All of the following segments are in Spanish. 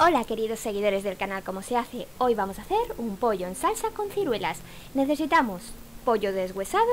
Hola queridos seguidores del canal Como se hace, hoy vamos a hacer un pollo en salsa con ciruelas. Necesitamos pollo deshuesado,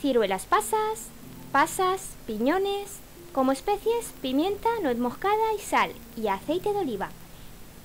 ciruelas pasas, pasas, piñones, como especies pimienta, nuez moscada y sal y aceite de oliva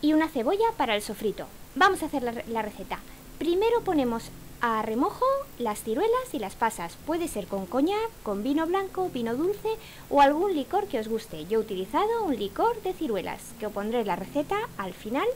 y una cebolla para el sofrito. Vamos a hacer la receta. Primero ponemos a remojo las ciruelas y las pasas. Puede ser con coñac, con vino blanco, vino dulce o algún licor que os guste. Yo he utilizado un licor de ciruelas, que os pondré la receta al final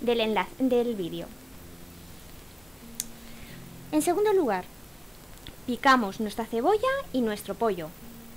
del, enlace, del vídeo. En segundo lugar, picamos nuestra cebolla y nuestro pollo.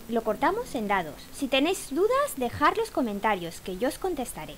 Lo cortamos en dados. Si tenéis dudas, dejad los comentarios, que yo os contestaré.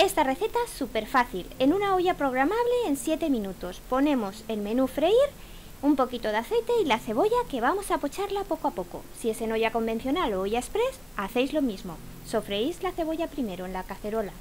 Esta receta es súper fácil. En una olla programable en 7 minutos ponemos el menú freír, un poquito de aceite y la cebolla que vamos a pocharla poco a poco. Si es en olla convencional o olla express, hacéis lo mismo. Sofreís la cebolla primero en la cacerola.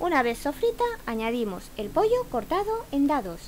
Una vez sofrita, añadimos el pollo cortado en dados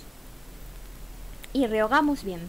y rehogamos bien.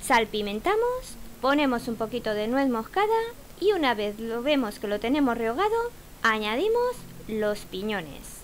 Salpimentamos, ponemos un poquito de nuez moscada y una vez lo vemos que lo tenemos rehogado, añadimos los piñones.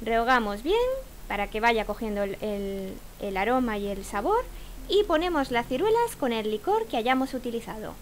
Rehogamos bien para que vaya cogiendo el, el, aroma y el sabor y ponemos las ciruelas con el licor que hayamos utilizado,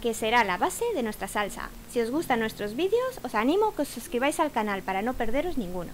que será la base de nuestra salsa. Si os gustan nuestros vídeos, os animo a que os suscribáis al canal para no perderos ninguno.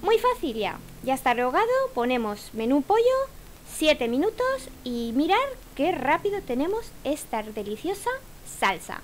Muy fácil ya, ya está rehogado, ponemos menú pollo, 7 minutos y mirar qué rápido tenemos esta deliciosa salsa.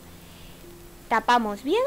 Tapamos bien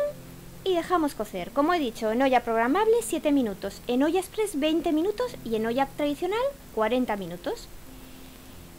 y dejamos cocer. Como he dicho, en olla programable 7 minutos, en olla express 20 minutos y en olla tradicional 40 minutos.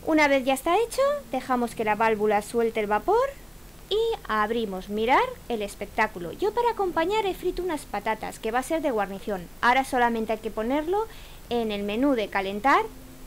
Una vez ya está hecho, dejamos que la válvula suelte el vapor y abrimos. Mirar el espectáculo. Yo para acompañar he frito unas patatas que va a ser de guarnición. Ahora solamente hay que ponerlo en el menú de calentar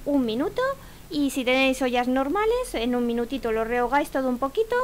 un minuto y si tenéis ollas normales, en un minutito lo rehogáis todo un poquito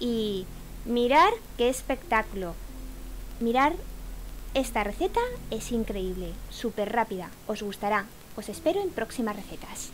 y mirar qué espectáculo. Mirar esta receta es increíble, súper rápida, os gustará. Os espero en próximas recetas.